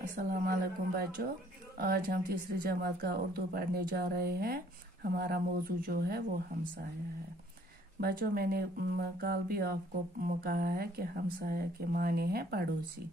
असलकुम बच्चों। आज हम तीसरी जमात का उर्दू पढ़ने जा रहे हैं। हमारा मौजू जो है, वो हमसाया है। बच्चों, मैंने कल भी आपको कहा है कि हमसाया के माने हैं पड़ोसी।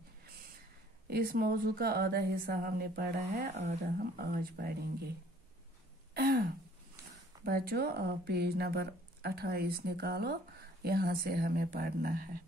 इस मौजू का आधा हिस्सा हमने पढ़ा है, आधा हम आज पढ़ेंगे। बच्चों, आप पेज नंबर अट्ठाईस निकालो। यहाँ से हमें पढ़ना है।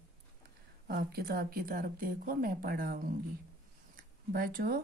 आप किताब की तरफ़ देखो, मैं पढ़ाऊँगी। बच्चों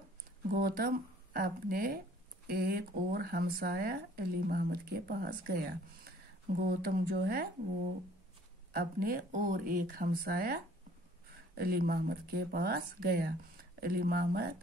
गौतम अपने एक और हमसाया अली मोहम्मद के पास गया। गौतम जो है, वो अपने और एक हमसाया अली मोहम्मद के पास गया। अली मोहम्मद,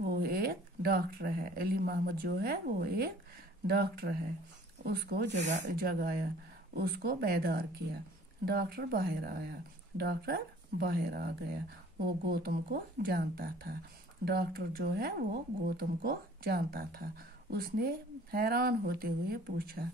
वो एक डॉक्टर है। अली महमद जो है, वो एक डॉक्टर है। उसको जगा, जगाया, उसको बेदार किया। डॉक्टर बाहर आया। डॉक्टर बाहर आ गया। वो गौतम को जानता था। डॉक्टर जो है वो गौतम को जानता था। उसने हैरान होते हुए पूछा।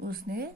उसने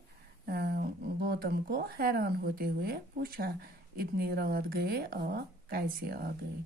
गौतम को हैरान होते हुए पूछा, इतनी रात गए और कैसे आ गए?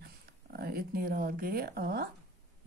इतनी रात गए और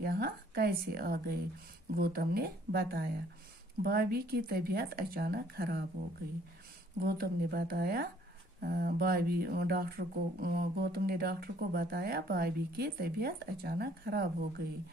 यहाँ कैसे आ गए? गौतम ने बताया। भाभी की तबीयत अचानक खराब हो गई। गौतम ने बताया भाभी डॉक्टर को गौतम ने डॉक्टर को बताया भाभी की तबीयत अचानक खराब हो गई।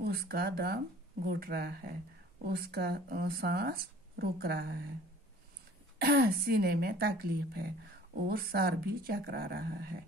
उसका दम घुट रहा है, उसका सांस रुक रहा है। सीने में तकलीफ़ है और सर भी चकरा रहा है।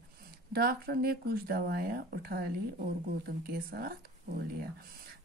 डॉक्टर ने कुछ दवाइयाँ उठा ली और गौतम के साथ हो लिया,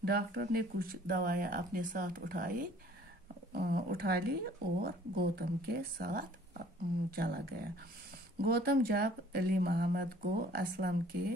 डॉक्टर ने कुछ दवाइयाँ अपने साथ उठाई उठा ली और गौतम के साथ चला गया। गौतम जब अली मोहम्मद को असलम के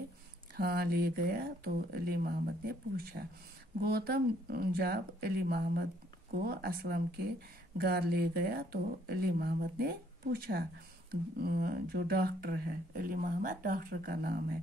हाँ ले गया तो अली मोहम्मद ने पूछा, गौतम, जब अली मोहम्मद को असलम के घर ले गया तो अली मोहम्मद ने पूछा जो डॉक्टर है, अली मोहम्मद डॉक्टर का नाम है,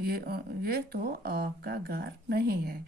ये ये तो आपका घर नहीं है।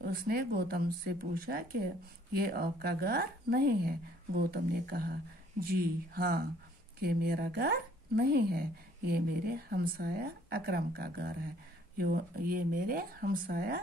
उसने गौतम से पूछा कि ये आपका घर नहीं है। गौतम ने कहा, जी हाँ कि मेरा घर नहीं है। ये मेरे हमसाया अकरम का घर है। यो, ये मेरे हमसाया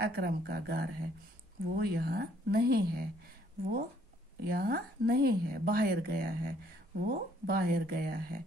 अकरम का घर है। वो यहाँ नहीं है। वो यहाँ नहीं है। बाहर गया है। वो बाहर गया है।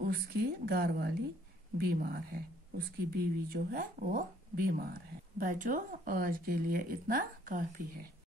उसकी घर वाली बीमार है। उसकी बीवी जो है वो बीमार है। बच्चों आज के लिए इतना। काफ़ी है।